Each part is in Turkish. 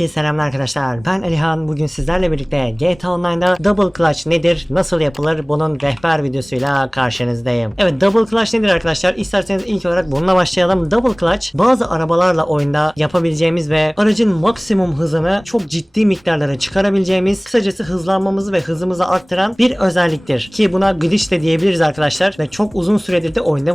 Herkese selamlar arkadaşlar. Ben Alihan. Bugün sizlerle birlikte GTA Online'da Double Clutch nedir, nasıl yapılır bunun rehber videosuyla karşınızdayım. Evet Double Clutch nedir arkadaşlar? İsterseniz ilk olarak bununla başlayalım. Double Clutch bazı arabalarla oyunda yapabileceğimiz ve aracın maksimum hızını çok ciddi miktarlara çıkarabileceğimiz, kısacası hızlanmamızı ve hızımızı arttıran bir özelliktir. Ki buna glitch de diyebiliriz arkadaşlar ve çok uzun süredir de oyunda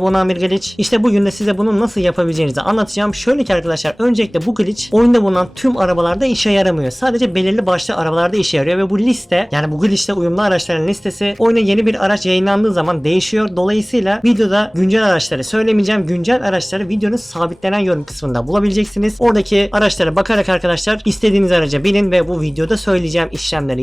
bulunan bir glitch. İşte bugün de size bunu nasıl yapabileceğinizi anlatacağım. Şöyle ki arkadaşlar öncelikle bu glitch oyunda bulunan tüm arabalarda işe yaramıyor. Sadece belirli başlı arabalarda işe yarıyor ve bu liste yani bu glitch'te uyumlu araçların listesi oyuna yeni bir araç yayınlandığı zaman değişiyor. Dolayısıyla videoda güncel araçları söylemeyeceğim. Güncel araçları videonun sabitlenen yorum kısmında bulabileceksiniz. Oradaki araçlara bakarak arkadaşlar istediğiniz araca binin ve bu videoda söyleyeceğim işlemleri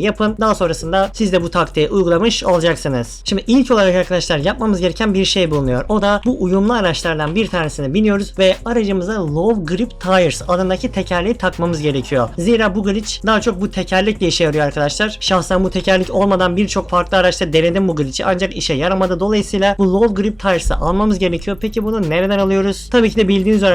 yapın. Daha sonrasında siz de bu taktiği uygulamış olacaksınız. Şimdi ilk olarak arkadaşlar yapmamız gereken bir şey bulunuyor. O da bu uyumlu araçlardan bir tanesine biniyoruz ve aracımıza Low Grip Tires adındaki tekerleği takmamız gerekiyor. Zira bu glitch daha çok bu tekerlekle işe yarıyor arkadaşlar. Şahsen bu tekerlek olmadan birçok farklı araçta denedim bu glitch'i ancak işe yaramadı. Dolayısıyla bu Low Grip Tires'ı almamız gerekiyor. Peki bunu nereden alıyoruz? Tabii ki de bildiğiniz üzere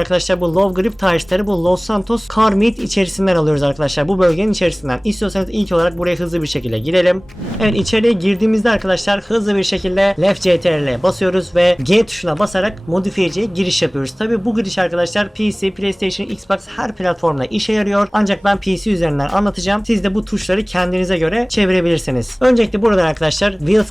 arkadaşlar bu Low Grip Tires'ları bu Los Santos Car Meet içerisinden alıyoruz arkadaşlar. Bu bölgenin içerisinden. İstiyorsanız ilk olarak buraya hızlı bir şekilde girelim. Evet içeriye girdiğimizde arkadaşlar hızlı bir şekilde Left CTRL'e basıyoruz ve G tuşuna basarak modifiyeciye giriş yapıyoruz. Tabii bu giriş arkadaşlar PC, PlayStation, Xbox her platformda işe yarıyor. Ancak ben PC üzerinden anlatacağım. Siz de bu tuşları kendinize göre çevirebilirsiniz. Öncelikle buradan arkadaşlar Wheels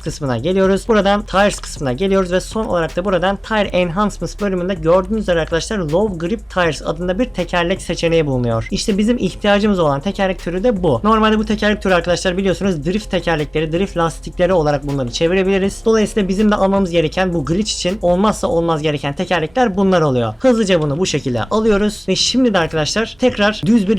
kısmına geliyoruz. Buradan Tires kısmına geliyoruz ve son olarak da buradan Tire Enhancements bölümünde gördüğünüz üzere arkadaşlar Low Grip Tires adında bir tekerlek seçeneği bulunuyor. İşte bizim ihtiyacımız olan tekerlek türü de bu. Normalde bu tekerlek türü arkadaşlar biliyorsunuz drift tekerlekleri, drift lastikleri olarak bunları çevirebiliriz. Dolayısıyla bizim de almamız gereken bu glitch için olmazsa olmaz gereken tekerlekler bunlar oluyor. Hızlıca bunu bu şekilde alıyoruz ve şimdi de arkadaşlar tekrar düz bir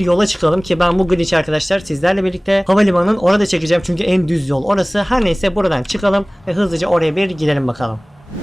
yola çıkalım ki ben bu glitch arkadaşlar sizlerle birlikte havalimanının orada çekeceğim çünkü en düz yol orası. Her neyse buradan çıkalım ve hızlıca oraya bir gidelim bakalım.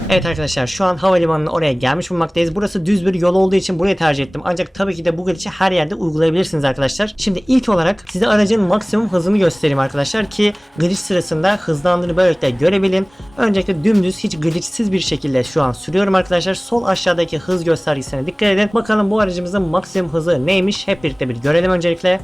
Evet arkadaşlar şu an havalimanının oraya gelmiş bulunmaktayız. Burası düz bir yol olduğu için burayı tercih ettim. Ancak tabii ki de bu glitch'i her yerde uygulayabilirsiniz arkadaşlar. Şimdi ilk olarak size aracın maksimum hızını göstereyim arkadaşlar ki glitch sırasında hızlandığını böylelikle görebilin. Öncelikle dümdüz hiç glitchsiz bir şekilde şu an sürüyorum arkadaşlar. Sol aşağıdaki hız göstergesine dikkat edin. Bakalım bu aracımızın maksimum hızı neymiş? Hep birlikte bir görelim öncelikle.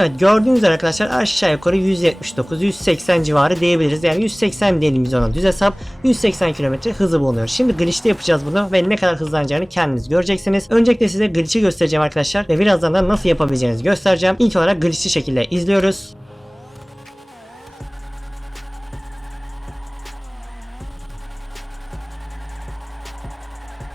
Evet gördüğünüz üzere arkadaşlar aşağı yukarı 179-180 civarı diyebiliriz. Yani 180 diyelim biz ona düz hesap. 180 km hızı bulunuyor. Şimdi glitch'te yapacağız bunu ve ne kadar hızlanacağını kendiniz göreceksiniz. Öncelikle size glitch'i göstereceğim arkadaşlar ve birazdan da nasıl yapabileceğinizi göstereceğim. İlk olarak glitch'i şekilde izliyoruz.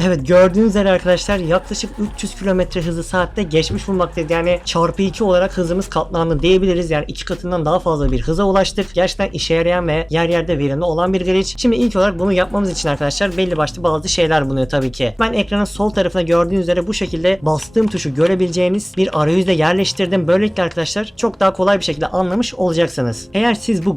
Evet gördüğünüz üzere arkadaşlar yaklaşık 300 km hızı saatte geçmiş bulunmaktayız. Yani çarpı 2 olarak hızımız katlandı diyebiliriz. Yani iki katından daha fazla bir hıza ulaştık. Gerçekten işe yarayan ve yer yerde verimli olan bir glitch. Şimdi ilk olarak bunu yapmamız için arkadaşlar belli başlı bazı şeyler bulunuyor tabii ki. Ben ekranın sol tarafına gördüğünüz üzere bu şekilde bastığım tuşu görebileceğiniz bir arayüzle yerleştirdim. Böylelikle arkadaşlar çok daha kolay bir şekilde anlamış olacaksınız. Eğer siz bu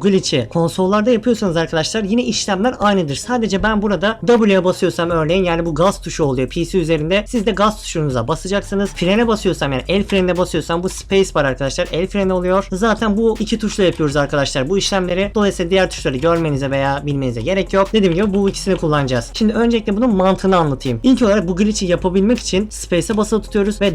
glitch'i konsollarda yapıyorsanız arkadaşlar yine işlemler aynıdır. Sadece ben burada W'ye basıyorsam örneğin yani bu gaz tuşu oluyor PC üzerinde. Siz de gaz tuşunuza basacaksınız. Frene basıyorsam yani el frenine basıyorsam bu space bar arkadaşlar. El freni oluyor. Zaten bu iki tuşla yapıyoruz arkadaşlar bu işlemleri. Dolayısıyla diğer tuşları görmenize veya bilmenize gerek yok. Dediğim gibi bu ikisini kullanacağız. Şimdi öncelikle bunun mantığını anlatayım. İlk olarak bu glitch'i yapabilmek için space'e basılı tutuyoruz ve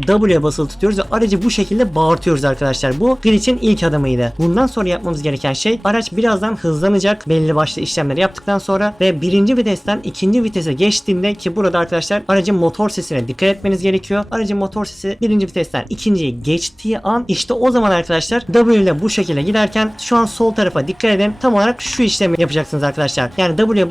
W'ye basılı tutuyoruz ve aracı bu şekilde bağırtıyoruz arkadaşlar. Bu glitch'in ilk adımıydı. Bundan sonra yapmamız gereken şey araç birazdan hızlanacak belli başlı işlemleri yaptıktan sonra ve birinci vitesten ikinci vitese geçtiğinde ki burada arkadaşlar aracın motor sesine dikkat etmeniz gerekiyor. Aracın motor sesi birinci vitesten ikinciye geçtiği an işte o zaman arkadaşlar W ile bu şekilde giderken şu an sol tarafa dikkat edin. Tam olarak şu işlemi yapacaksınız arkadaşlar. Yani W'ye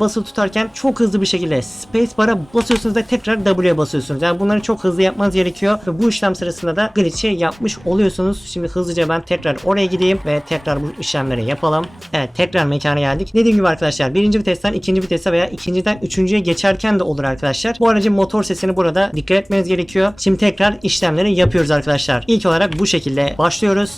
basılı tutarken çok hızlı bir şekilde space bar'a basıyorsunuz ve tekrar W'ye basıyorsunuz. Yani bunları çok hızlı yapmanız gerekiyor ve bu işlem sırasında da glitch'i yapmış oluyorsunuz. Şimdi hızlıca ben tekrar oraya gideyim ve tekrar bu işlemleri yapalım. Evet tekrar mekana geldik. Dediğim gibi arkadaşlar birinci vitesten ikinci vitese veya ikinciden üçüncüye geçerken de olur arkadaşlar. Bu aracın motor sesini burada dikkat etmeniz gerekiyor. Şimdi tekrar işlemleri yapıyoruz arkadaşlar. İlk olarak bu şekilde başlıyoruz.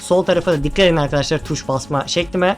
Sol tarafa da dikkat edin arkadaşlar tuş basma şeklime.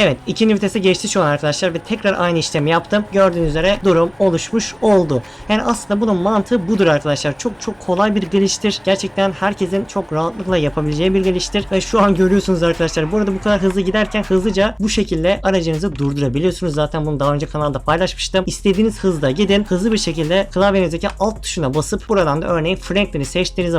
Evet ikinci vitese geçti şu an arkadaşlar ve tekrar aynı işlemi yaptım. Gördüğünüz üzere durum oluşmuş oldu. Yani aslında bunun mantığı budur arkadaşlar. Çok çok kolay bir geliştir. Gerçekten herkesin çok rahatlıkla yapabileceği bir geliştir. Ve şu an görüyorsunuz arkadaşlar. Burada bu kadar hızlı giderken hızlıca bu şekilde aracınızı durdurabiliyorsunuz. Zaten bunu daha önce kanalda paylaşmıştım. İstediğiniz hızda gidin. Hızlı bir şekilde klavyenizdeki alt tuşuna basıp buradan da örneğin Franklin'i seçtiğinizde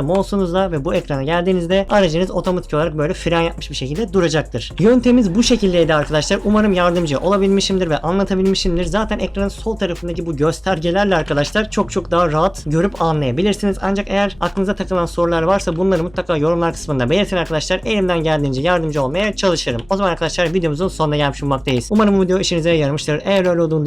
mouse'unuzla ve bu ekrana geldiğinizde aracınız otomatik olarak böyle fren yapmış bir şekilde duracaktır. Yöntemimiz bu şekildeydi arkadaşlar. Umarım yardımcı olabilmişimdir ve anlatabilmişimdir. Zaten ekranın sol tarafındaki bu göstergelerle arkadaşlar çok çok daha rahat görüp anlayabilirsiniz. Ancak eğer aklınıza takılan sorular varsa bunları mutlaka yorumlar kısmında belirtin arkadaşlar. Elimden geldiğince yardımcı olmaya çalışırım. O zaman arkadaşlar videomuzun sonuna gelmiş bulunmaktayız. Umarım bu video işinize yaramıştır. Eğer öyle olduğunu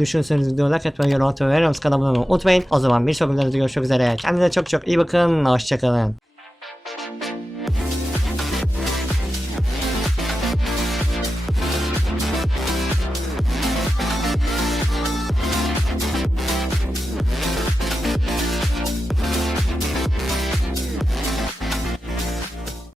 düşünürseniz videoyu like atmayı, yorum atmayı ve abone olmayı unutmayın. O zaman bir sonraki videoda görüşmek üzere. Kendinize çok çok iyi bakın. Hoşçakalın.